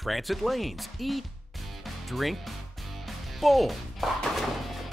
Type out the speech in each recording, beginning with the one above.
Transit Lanes. Eat, drink, bowl.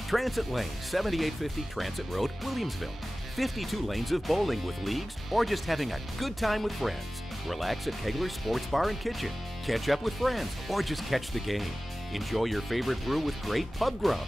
Transit Lane, 7850 Transit Road, Williamsville. 52 lanes of bowling with leagues or just having a good time with friends. Relax at Kegler's Sports Bar and Kitchen. Catch up with friends or just catch the game. Enjoy your favorite brew with great pub grub.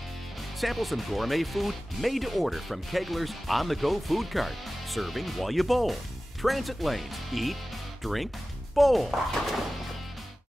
Sample some gourmet food made to order from Kegler's on the go food cart, serving while you bowl. Transit Lanes. Eat, drink, bowl.